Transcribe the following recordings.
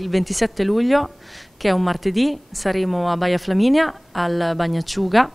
Il 27 luglio, che è un martedì, saremo a Baia Flaminia al Bagnacciuga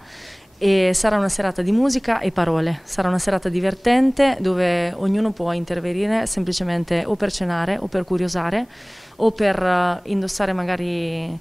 e sarà una serata di musica e parole. Sarà una serata divertente dove ognuno può intervenire semplicemente o per cenare o per curiosare o per eh, indossare magari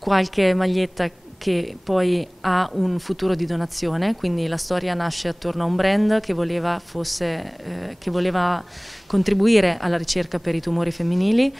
qualche maglietta che poi ha un futuro di donazione, quindi la storia nasce attorno a un brand che voleva, fosse, eh, che voleva contribuire alla ricerca per i tumori femminili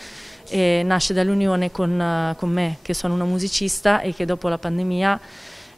e nasce dall'unione con, con, me che sono una musicista e che dopo la pandemia,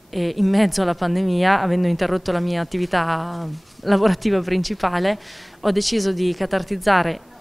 eh, in mezzo alla pandemia, avendo interrotto la mia attività lavorativa principale, ho deciso di catartizzare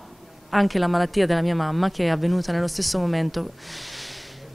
anche la malattia della mia mamma che è avvenuta nello stesso momento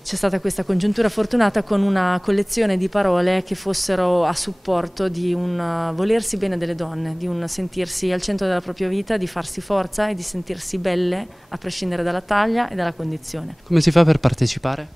c'è stata questa congiuntura fortunata con una collezione di parole che fossero a supporto di un uh, volersi bene delle donne, di un sentirsi al centro della propria vita, di farsi forza e di sentirsi belle a prescindere dalla taglia e dalla condizione. Come si fa per partecipare?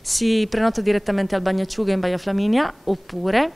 Si prenota direttamente al Bagnacciuga in Baia Flaminia oppure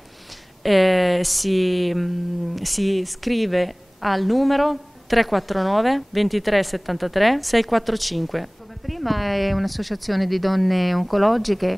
eh, si, mh, mm, si scrive al numero 349 2373 645 prima è un'associazione di donne oncologiche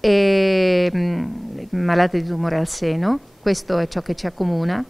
e mm, malate di tumore al seno, questo è ciò che ci accomuna.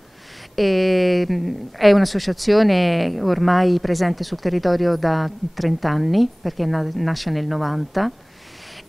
E, mm, è un'associazione ormai presente sul territorio da 30 anni, perché nasce nel 90.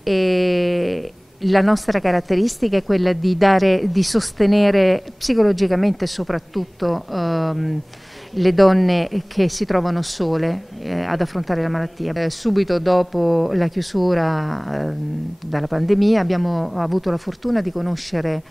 E la nostra caratteristica è quella di, dare, di sostenere psicologicamente soprattutto um, le donne che si trovano sole eh, ad affrontare la malattia. Eh, subito dopo la chiusura eh, dalla pandemia abbiamo avuto la fortuna di conoscere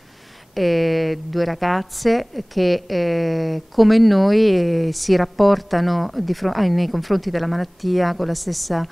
eh, due ragazze che eh, come noi eh, si rapportano nei confronti della malattia con la stessa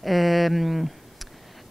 ehm,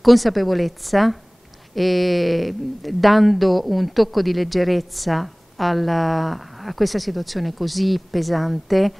consapevolezza e dando un tocco di leggerezza alla, a questa situazione così pesante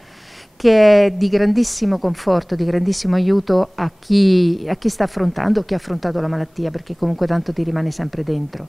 che è di grandissimo conforto, di grandissimo aiuto a chi, a chi sta affrontando, chi ha affrontato la malattia, perché comunque tanto ti rimane sempre dentro.